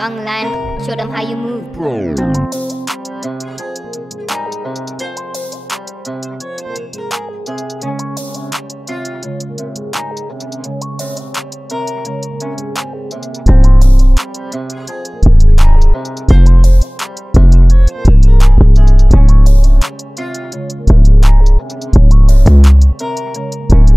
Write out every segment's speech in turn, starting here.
Long line, show them how you move.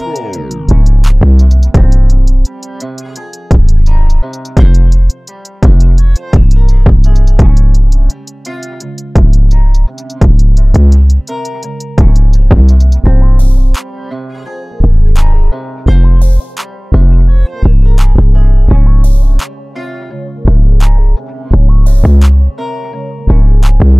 Bro.